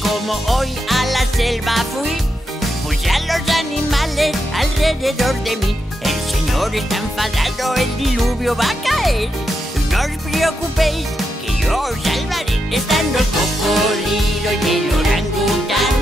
como hoy a la selva fui, puse a los animales alrededor de mí. El Señor está enfadado, el diluvio va a caer. No os preocupéis, que yo os salvaré. Estando el cocodrilo y el orangután,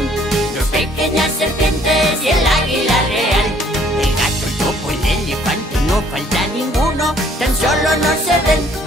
dos pequeñas serpientes y el águila real. El gato, el topo, el elefante, no falta ninguno, tan solo no se ven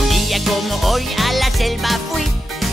Un día como hoy a la selva fui,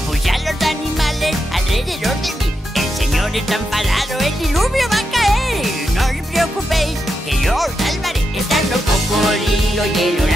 puse a los animales alrededor de mí. El Señor está enfadado, el diluvio va a caer. No os preocupéis, que yo os salvaré. Estando el cocodrilo y el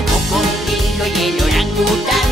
el cocodrilo y el orangután,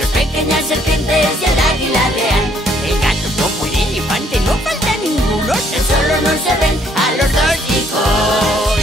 dos pequeñas serpientes y el águila real. El gato, topo, el elefante, no falta ninguno, tan solo no se ven a los dos chicos.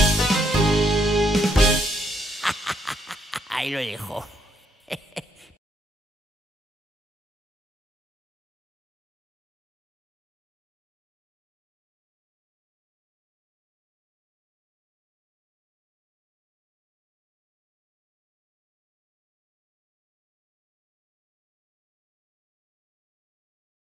Ahí lo dejo.